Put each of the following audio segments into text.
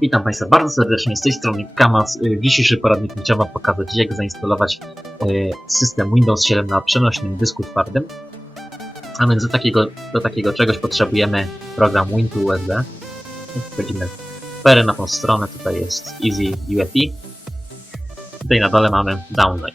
Witam Państwa bardzo serdecznie, z tej strony Kamas. Y, Dzisiejszy poradnik chciałem Wam pokazać, jak zainstalować y, system Windows 7 na przenośnym dysku twardym. A więc do takiego, do takiego czegoś potrzebujemy program Win2USB. Wchodzimy w na tą stronę, tutaj jest Easy. Tutaj na dole mamy Download.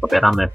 Pobieramy,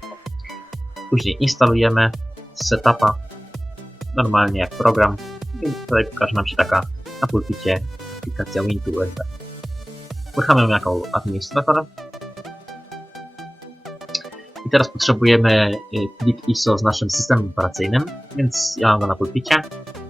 później instalujemy z setupa, normalnie jak program. I tutaj pokaże nam się taka na pulpicie aplikacja Win2USB. Uruchamiam jako administrator. I teraz potrzebujemy y, plik ISO z naszym systemem operacyjnym, więc ja mam go na pulpicie.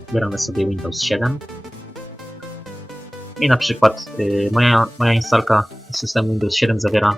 Wybieramy sobie Windows 7. I na przykład y, moja, moja instalka systemu Windows 7 zawiera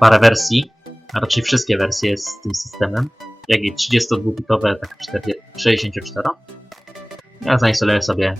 parę wersji, a raczej wszystkie wersje z tym systemem, jak i 32-bitowe, tak 4, 64. Ja zainstaluję sobie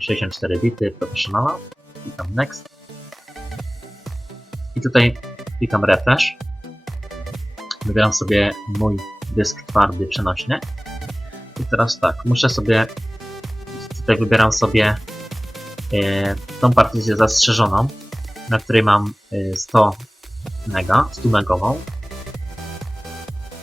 64 bity Professionala. Klikam Next. I tutaj klikam Refresh. Wybieram sobie mój dysk twardy przenośny. I teraz tak, muszę sobie tutaj wybieram sobie e, tą partycję zastrzeżoną, na której mam e, 100 mega, 100 megową,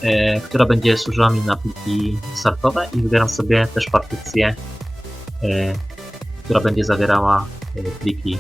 e, która będzie służyła mi na pliki startowe i wybieram sobie też partycję e, która będzie zawierała e, pliki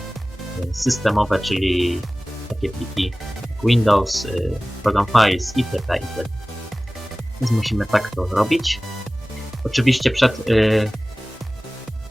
e, systemowe, czyli takie pliki Windows, e, Program Files itp. itp. Więc musimy tak to zrobić. Oczywiście przed, e,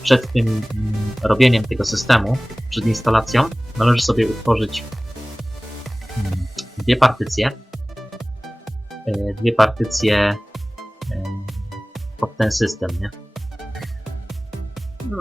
przed tym mm, robieniem tego systemu, przed instalacją, należy sobie utworzyć mm, dwie partycje. E, Dwie partycje e, pod ten system, nie?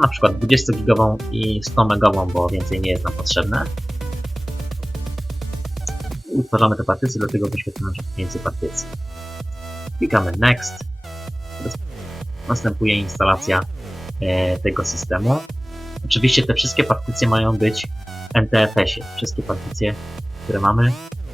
Na przykład 20 gigową i 100 megową, bo więcej nie jest nam potrzebne. Utwarzamy te partycje, dlatego wyświetlamy więcej partycji. Klikamy Next. Następuje instalacja e, tego systemu. Oczywiście te wszystkie partycje mają być w NTFS-ie. Wszystkie partycje, które mamy,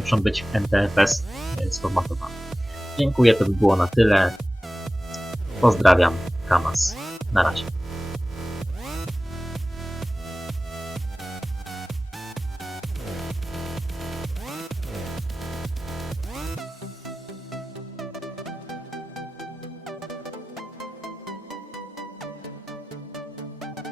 muszą być w NTFS e, sformatowane. Dziękuję, to by było na tyle. Pozdrawiam, Kamas. Na razie.